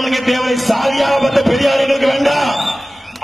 முத்துராமலிங்க தேவரை சாதியாக பார்த்த பெரியார் எங்களுக்கு வேண்டாம்.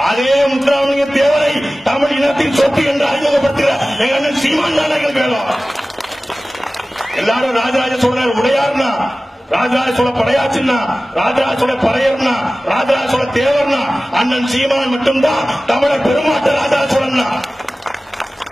அதே முத்துராமலிங்க தேவரை தமிழ் இனத்தின் சொத்து என்று அறிமுகப்படுத்துகிற எங்க அண்ணன் சீமான் தான் எங்களுக்கு வேணும். எல்லாரும் ராஜராஜ சோழர் உடையார்னா ராஜராஜ சோழ படையாச்சுன்னா ராஜராஜ சோழ பறையர்னா ராஜராஜ சோழ தேவர்னா அண்ணன் சீமான் மட்டும்தான் தமிழர் பெருமாட்ட ராஜராஜ சோழன்னா.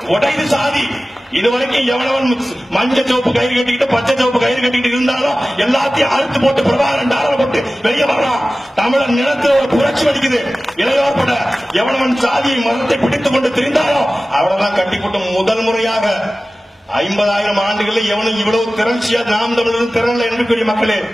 உடைது சாதி. இதுவரைக்கும் எவனவன் மஞ்ச சிவப்பு கயிறு கட்டிக்கிட்டு பச்சை சிவப்பு கயிறு கட்டிக்கிட்டு இருந்தாலும் எல்லாத்தையும் அறுத்து போட்டு பிரபாகரன் டாலர் போட்டு வெளியே வரலாம். தமிழர் நிலத்தில் ஒரு புரட்சி வலிக்குது இளையோர் பட எவனவன் சாதியை மதத்தை பிடித்துக் கொண்டு திரிந்தாலும் அவ்வளவுதான் கட்டி முதல் முறையாக. ஐம்பதாயிரம் ஆண்டுகளில் எவனும் இவ்வளவு திரட்சியா நாம் தமிழரும் திரள என்று மக்களே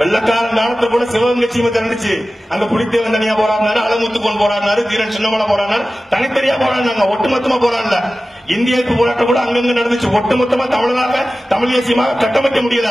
வெள்ளக்காரன் நாளத்துல கூட சிவகங்கை சீமை திரண்டுச்சு அங்க புலித்தேவன் தனியா போராடினாரு அலமுத்துக்கோன் போராடினாரு தீரன் சின்னமலை போராடினாரு தனித்தனியா போராடினாங்க ஒட்டுமொத்தமா போராடல. இந்தியாவுக்கு போராட்டம் கூட அங்கங்க நடந்துச்சு. ஒட்டுமொத்தமா தமிழனாக தமிழ் தேசியமாக கட்டமைக்க முடியல.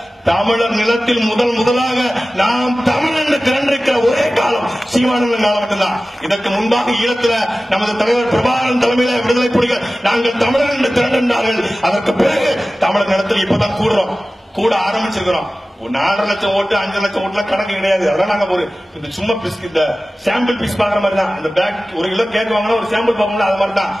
தமிழர் நிலத்தில் முதல் முதலாக நாம் தமிழன் திரண்டிருக்கிற ஒரே காலம் சீமானந்தன் காலம் மட்டும்தான். இதற்கு முன்பாக ஈழத்துல நமது தலைவர் பிரபாகரன் தலைமையில விடுதலை புலிகள் நாங்கள் தமிழர் என்று திரண்டார்கள் அதற்கு பிறகு தமிழர் நிலத்தில் இப்பதான் கூடுறோம். கூட ஆரம்பிச்சிருக்கிறோம். நாலரை லட்சம் ஓட்டு அஞ்சு லட்சம் ஓட்டுல கணக்கு கிடையாது. அதெல்லாம் நாங்க ஒரு இந்த சும்மா பீஸ் இந்த சாம்பிள் பீஸ் பாக்குற மாதிரி தான். இந்த பேக் ஒரு கிலோ கேக் வாங்கினா ஒரு சாம்பிள் பார்ப்போம்ல அது மாதிரி தான்.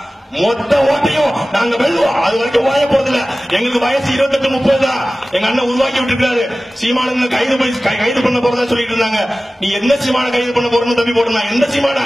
மொத்த ஓட்டையும் நாங்க வெல்லுவோம். அது வரைக்கும் வாய இல்ல எங்களுக்கு வயசு இருபத்தெட்டு முப்பது தான். எங்க அண்ணன் உருவாக்கி விட்டுருக்காரு. சீமான கைது கை- கைது பண்ண போறதா சொல்லிட்டு இருந்தாங்க. நீ எந்த சீமான கைது பண்ண போறன்னு தம்பி போடுனா எந்த சீமான?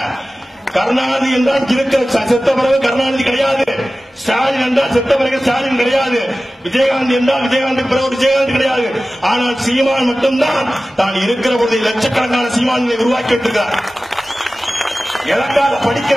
கருணாநிதி என்றால் இருக்கிற செத்த பிறகு ஸ்டாலின் செத்த பிறகு ஸ்டாலின் கிடையாது. விஜயகாந்த் என்றால் விஜயகாந்துக்கு பிறகு விஜயகாந்த் கிடையாது. ஆனால் சீமான் மட்டும்தான் தான் இருக்கிற பொழுது லட்சக்கணக்கான சீமான்களை உருவாக்கி வைத்திருக்கிறார் எனக்காக படிக்க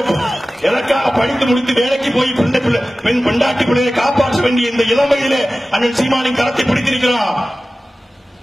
எனக்காக படித்து முடித்து வேலைக்கு போய் பெண் பிள்ளை பெண் பெண்டாட்டி பிள்ளையை காப்பாற்ற வேண்டிய இந்த இளம் வயதிலே அண்ணன் சீமானின் கரத்தை பிடித்திருக்கிறான்.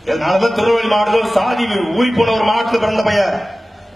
அதனாலதான் திருநெல்வேலி மாவட்டத்தில் சாதி ஊறி போன ஒரு மாவட்டத்தில் பிறந்த பையன்.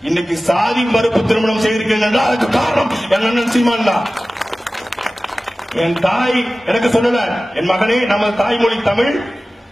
இன்னைக்கு சாதி மறுப்பு திருமணம் செய்திருக்கிறேன் என்றால் அதுக்கு காரணம் என் அண்ணன் சீமான் தான். என் தாய் எனக்கு சொல்லல என் மகனே நமது தாய்மொழி தமிழ்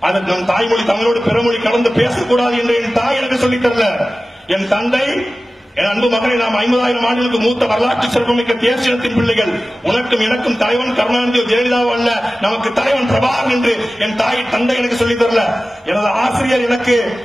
அது நம் தாய்மொழி தமிழோடு பிறமொழி கலந்து பேசக்கூடாது என்று என் தாய் எனக்கு சொல்லித் தரல. என் தந்தை என் அன்பு மகனை நாம் ஐம்பதாயிரம் ஆண்டுகளுக்கு மூத்த வரலாற்று சிறப்புமிக்க தேசியத்தின் பிள்ளைகள். உனக்கும் எனக்கும் தலைவன் கருணாநிதி ஜெயலலிதாவும் அல்ல. நமக்கு தலைவன் பிரபாகர் என்று என் தாய் தந்தை எனக்கு சொல்லித் தரல. எனது ஆசிரியர் எனக்கு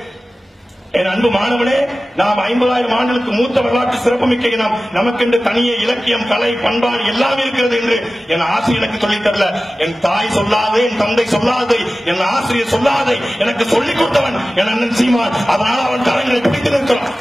என் அன்பு மாணவனே நாம் ஐம்பதாயிரம் ஆண்டுகளுக்கு மூத்த வரலாற்று சிறப்புமிக்க இனம். நமக்கென்று தனியே இலக்கியம் கலை பண்பாடு எல்லாம் இருக்கிறது என்று என் ஆசிரியர் எனக்கு சொல்லித் தரல. என் தாய் சொல்லாதே என் தந்தை சொல்லாதே என் ஆசிரியர் சொல்லாதே எனக்கு சொல்லிக் கொடுத்தவன் என் அண்ணன் சீமான். அதனால அவன் கலைஞரை பிடித்து நிற்கிறோம்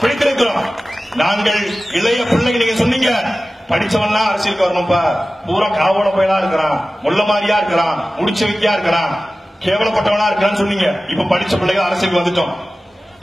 பிடித்து நிற்கிறோம் நாங்கள் இளைய பிள்ளைங்க நீங்க சொன்னீங்க படிச்சவன்லாம் அரசியலுக்கு வரணும்ப்பா பூரா. காவோட போயலா இருக்கிறான். முள்ள மாதிரியா இருக்கிறான். முடிச்ச வித்தியா இருக்கிறான். கேவலப்பட்டவனா இருக்கிறான்னு சொன்னீங்க. இப்ப படிச்ச பிள்ளைங்க அரசியலுக்கு வந்துட்டோம்.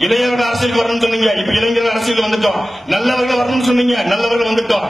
இளைஞர்கள் அரசியலுக்கு வரணும்னு சொன்னீங்க. இப்ப இளைஞர்கள் அரசியலுக்கு வந்துட்டோம். நல்லவர்கள் வரணும்னு சொன்னீங்க. நல்லவர்கள் வந்துட்டோம்.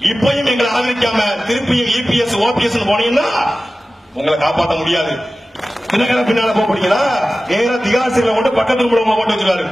இப்பயும் எங்களை ஆதரிக்காம திருப்பியும் இபிஎஸ் ஓபிஎஸ் போனீங்கன்னா உங்களை காப்பாற்ற முடியாது. தினகர பின்னால போக போறீங்களா? நேரா திகாசில கொண்டு பக்கத்துல கூட போட்டு வச்சிருவாரு.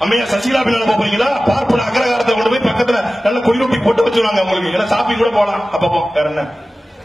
அம்மையா சசிகலா பின்னால போக போறீங்களா? பார்ப்பன அக்ரகாரத்தை கொண்டு போய் பக்கத்துல நல்ல கொடிநொட்டி போட்டு வச்சிருவாங்க உங்களுக்கு. ஏன்னா ஷாப்பிங் கூட போலாம் அப்பப்போ வேற என்ன?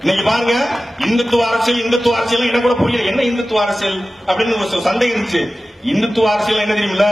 இன்னைக்கு பாருங்க இந்துத்துவ அரசியல் இந்துத்துவ அரசியல் என்ன கூட புரியல. என்ன இந்துத்துவ அரசியல் அப்படின்னு ஒரு சந்தேகம் இருந்துச்சு. இந்துத்துவ அரசியல் என்ன தெரியுமில்ல?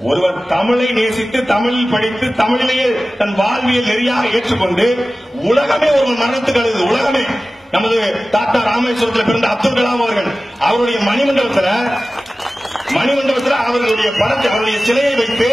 ஒருவர் தமிழை நேசித்து தமிழில் படித்து தமிழிலேயே தன் வாழ்வியல் நெறியாக ஏற்றுக்கொண்டு உலகமே ஒரு மரணத்துக்கு அழுது உலகமே. நமது தாத்தா ராமேஸ்வரத்தில் பிறந்த அப்துல் கலாம் அவர்கள் அவருடைய மணிமண்டபத்துல மணிமண்டபத்துல அவர்களுடைய படத்தை அவருடைய சிலையை வைத்து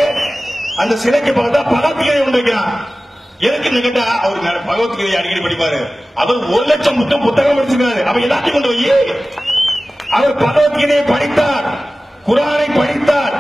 அந்த சிலைக்கு பார்த்தா பகவத்கீதை ஒன்று வைக்கிறான். எதுக்கு கேட்டா? அவர் ந- பகவத்கீதை அடிக்கடி படிப்பாரு. அவர் ஒரு லட்சம் புத்தகம் புத்தகம் படிச்சிருக்காரு. அவ எல்லாத்தையும் கொண்டு போய் அவர் பகவத்கீதையை படித்தார். குரானை படித்தார்.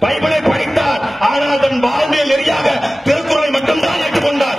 பைபிளை படித்தார். ஆனால் தன் வாழ்வியல் நெறியாக திருக்குறளை மட்டும்தான் ஏற்றுக்கொண்டார்.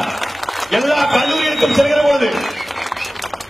எல்லா கல்லூரிகளுக்கும் செல்கிற பொழுது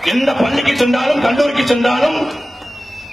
எந்த பள்ளிக்கு சென்றாலும் கல்லூரிக்கு சென்றாலும்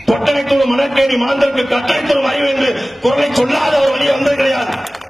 தொட்டனைத்தோடு மணற்கேணி மாந்தருக்கு கட்டளைத்தோடும் அறிவு என்று குரலை சொல்லாத ஒரு வழி வந்தது கிடையாது.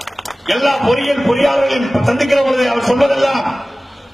எல்லா பொறியியல் பொறியாளர்களையும் சந்திக்கிற பொழுது அவர் சொல்வதெல்லாம்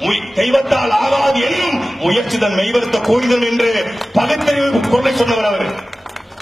முய்- தெய்வத்தால் ஆகாது எனினும் முயற்சி தன் மெய்வருத்த கோயிதன் என்று பகுத்தறிவு கொள்ளை சொன்னவர் அவர்.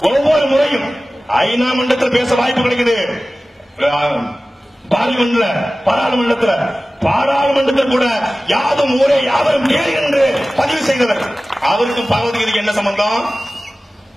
ஒவ்வொரு முறையும் ஐநா மன்றத்தில் பேச வாய்ப்பு கிடைக்குது. ஆஹ், பார்லிமெண்ட்ல பாராளுமன்றத்துல பாராளுமன்றத்தில் கூட யாதும் ஊரே யாவரும் கேள் என்று பதிவு செய்தவர். அவருக்கும் பகவத்கீதைக்கு என்ன சம்பந்தம்?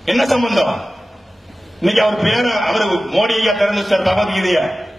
என்ன சம்பந்தம்? இன்னைக்கு அவர் பேர அவர் மோடி ஐயா திறந்து வச்சார்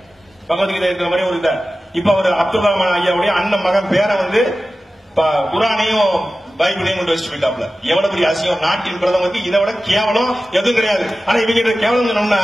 பகவத்கீதை இருக்கிற மாதிரி ஒரு இதை. இப்ப அவர் அப்துல் ரஹ்மான் ஐயாவுடைய அண்ணன் மகன் பேரை வந்து குரானையும் பைபிளையும் கொண்டு வச்சுட்டு போயிட்டாப்ல எவ்வளவு பெரிய அசியம் நாட்டின் பிரதமருக்கு இதை விட கேவலம் எதுவும் கிடையாது. ஆனா இவங்க கிட்ட கேவலம் சொன்னோம்னா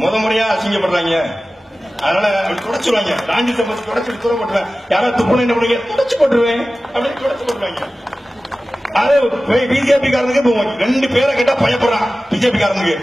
முத முறையா அசிங்கப்படுறாங்க. அதனால அப்படி துடைச்சிருவாங்க. ராஞ்சி சம்பத்தி துடைச்சு தூர போட்டுருவேன். யாராவது துப்புன என்ன பண்ணுவீங்க? துடைச்சு போட்டுருவேன். அப்படின்னு துடைச்சு போட்டுருவாங்க. அது பிஜேபி காரனுக்கு ரெண்டு பேரை கேட்டா பயப்படுறான். பிஜேபி காரனுக்கு.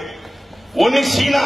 ஒன்னு சீனா.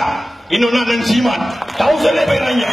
இன்னொன்னு அண்ணன் சீமான். தௌசண்ட்ல போயிடுறாங்க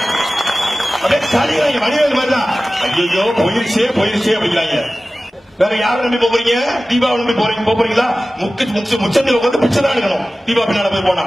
அப்படியே தள்ளிடுறாங்க. வடிவேல் மாதிரி தான் ஐயோ போயிருச்சே போயிருச்சே அப்படிங்கிறாங்க. வேற யார நம்பி போறீங்க தீபாவளி நம்பி போறீங்க போறீங்களா முக்கு முச்சு முச்சத்தில் உட்காந்து பிச்சை தான் எடுக்கணும். தீபா பின்னால போய் போனா.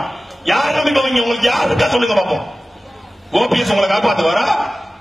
யார் நம்பி போவீங்க? உங்களுக்கு யார் இருக்கா சொல்லுங்க பாப்போம். ஓபிஎஸ் உங்களை காப்பாத்து வரா.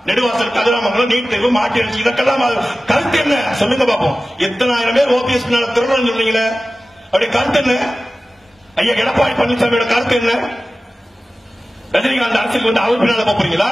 நெடுவாசல் கதிராமங்கலம் நீட் தேர்வு மாட்டி அடிச்சு இதற்கெல்லாம் கருத்து என்ன? சொல்லுங்க பாப்போம். எத்தனாயிரம் பேர் ஓபிஎஸ் பின்னால திருமணம் சொல்றீங்களே. அப்படி கருத்து என்ன? ஐயா எடப்பாடி பழனிசாமியோட கருத்து என்ன? ரஜினிகாந்த் அரசுக்கு வந்து அவர் பின்னால போறீங்களா?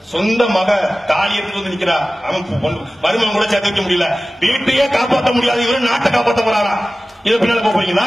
சொந்த மக தாலி எடுத்து வந்து நிக்கிறா. அவன் வருமானம் கூட சேர்த்து வைக்க முடியல. வீட்டையே காப்பாற்ற முடியாது. இவரு நாட்டை காப்பாற்ற போறாரா? இதை பின்னால போறீங்களா?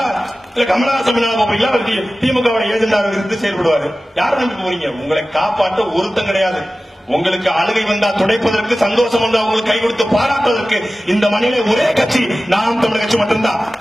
இல்ல கமலஹாசன் பின்னால போறீங்களா? இல்ல திமுக ஏஜெண்டா இருந்து செயல்படுவாரு. யாரை நம்பி போறீங்க? உங்களை காப்பாற்ற ஒருத்தம் கிடையாது. உங்களுக்கு அழுகை வந்தா துடைப்பதற்கு சந்தோஷம் வந்தா உங்களுக்கு கை கொடுத்து பாராட்டுவதற்கு இந்த மண்ணிலே ஒரே கட்சி நாம் தமிழ் கட்சி மட்டும்தான்.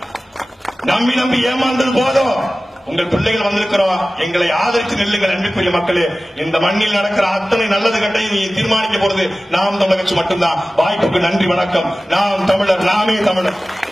நம்பி நம்பி ஏமாந்தது போதும். உங்கள் பிள்ளைகள் வந்திருக்கிறோம். எங்களை ஆதரித்து நெல்லுங்கள் அன்பிற்குரிய மக்களே. இந்த மண்ணில் நடக்கிற அத்தனை நல்லது கட்டையும் நீ தீர்மானிக்க போறது நாம் தமிழ் மட்டும்தான். வாய்ப்புக்கு நன்றி வணக்கம். நாம் தமிழர் நாமே தமிழர்.